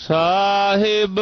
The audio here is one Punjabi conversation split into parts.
ਸਾਹਿਬ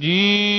ਜੀ।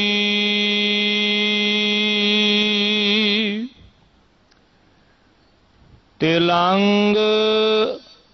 ਤਿਲੰਗ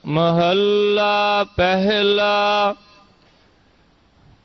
ਮਹੱਲਾ ਪਹਿਲਾ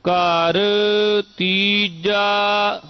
ਘਰ ਤੀਜਾ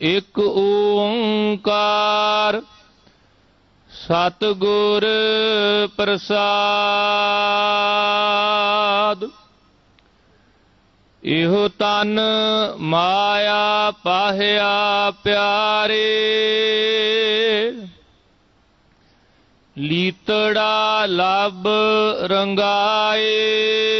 ਇੱਕ ਓੰਕਾਰ ਸਤਗੁਰ ਪ੍ਰਸਾਦ। ਇਹੋ ਤਨ ਮਾਇਆ ਪਾਹਿਆ ਪਿਆਰੇ। ਲੀਤੜਾ ਲਬ ਰੰਗਾਏ।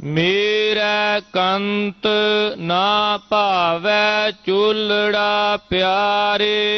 ਮੇਰਾ ਕੰਤ ਨਾ ਭਾਵੈ ਚੁਲੜਾ ਪਿਆਰੇ।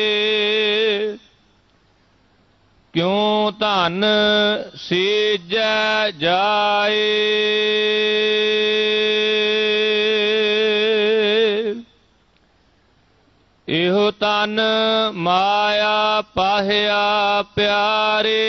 ਕਿਉ ਧਨ ਸੇਜੈ ਜਾਏ? ਇਹੋ ਤਨ ਮਾਇਆ ਪਾਹਿਆ ਪਿਆਰੇ।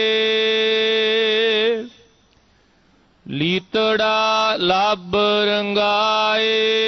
ਲੀਤੜਾ ਲੱਭ ਰੰਗਾਏ।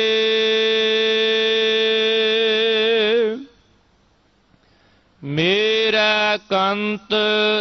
ਮੇਰਾ ਕੰਤ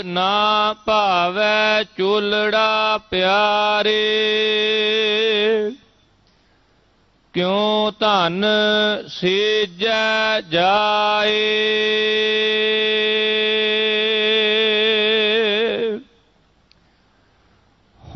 ਨਾ ਭਾਵੈ ਚੁਲੜਾ ਪਿਆਰੇ। ਕਿਉ ਧਨ ਸੇਜੈ ਜਾਏ?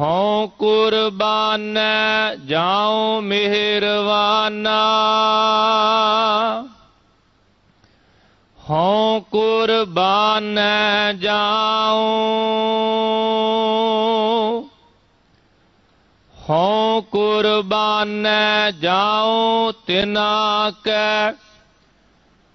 ਹਉ ਕੁਰਬਾਨੈ ਜਾਉ ਮਿਹਰਵਾਨਾ। ਹਉ ਕੁਰਬਾਨ ਜਾਉ। ਹਉ ਕੁਰਬਾਨ ਜਾਉ ਤਿਨਾ ਕੈ,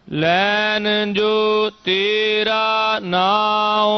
ਲੈਨ ਜੋ ਤੇਰਾ ਨਾਉ।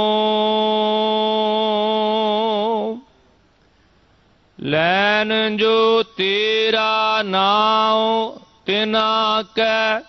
ਲੈਨ ਜੋ ਤੇਰਾ ਨਾਉ ਤਿਨਾ ਕੈ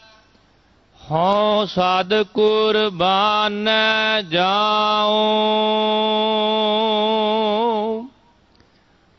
ਹਉ ਸਦ ਕੁਰਬਾਨੈ ਜਾਉ।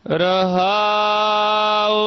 ਰਹਾਉ।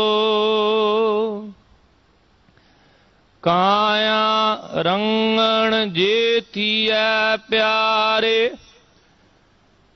ਕਾਇਆ ਰੰਗਣ ਜੇਤੀਐ ਪਿਆਰੇ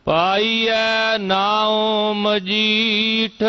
ਪਾਈਐ ਨਾਉ ਮਜੀਠ।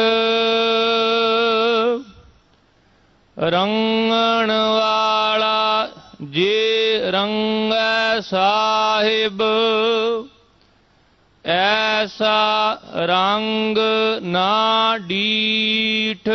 ਰੰਗਣ ਵਾਲਾ ਜੇ ਰੰਗੈ ਸਾਹਿਬ, ਐਸਾ ਰੰਗ ਨਾ ਡੀਠ।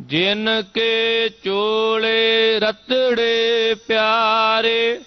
ਜਿਨ ਕੇ ਚੋਲੇ ਰਤੜੇ ਪਿਆਰੇ,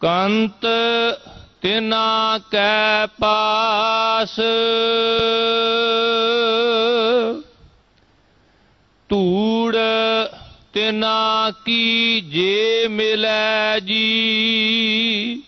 ਕੰਤ ਤਿਨਾ ਕੈ ਪਾਸ। ਤਿਨਾ ਕੀ ਜੇ ਮਿਲੈ ਜੀ।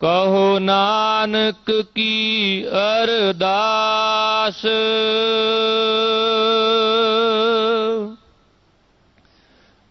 ਕਹੋ ਨਾਨਕ ਕੀ ਅਰਦਾਸ।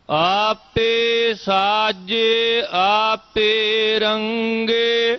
ਆਪੇ ਸਾਜੇ, ਆਪੇ ਰੰਗੇ।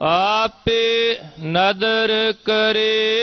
ਆਪੇ ਨਦਰ ਕਰੇ।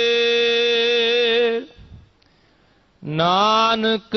ਨਾਨਕ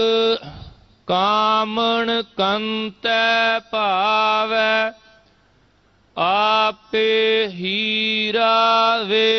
ਕਾਮਣ ਕੰਤੈ ਭਾਵੈ, ਆਪੇ ਹੀਰਾ ਵੇ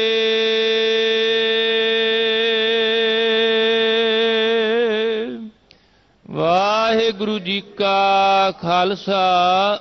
ਵਾਹਿਗੁਰੂ ਜੀ ਕਾ ਖਾਲਸਾ,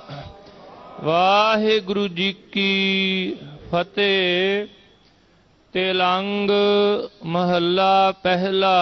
ਵਾਹਿਗੁਰੂ ਜੀ ਕੀ ਫਤਿਹ। ਤੇਲੰਗ ਮਹੱਲਾ ਪਹਿਲਾ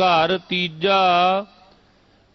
ਘਰ ਤੀਜਾ,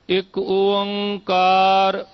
ਇੱਕ ਓੰਕਾਰ,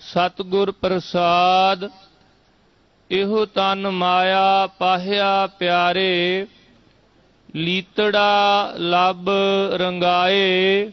ਸਤਿਗੁਰ ਪ੍ਰਸਾਦ, ਇਹੋ ਤਨ ਮਾਇਆ ਪਾਹਿਆ ਪਿਆਰੇ, ਲੀਤੜਾ ਲੱਭ ਰੰਗਾਏ,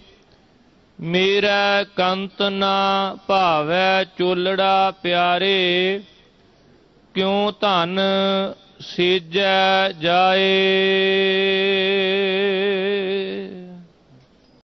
ਮੇਰਾ ਕੰਤ ਨਾ ਭਾਵੈ ਚੋਲੜਾ ਪਿਆਰੇ, ਕਿਉ ਧਨ ਸੇਜੈ ਜਾਏ।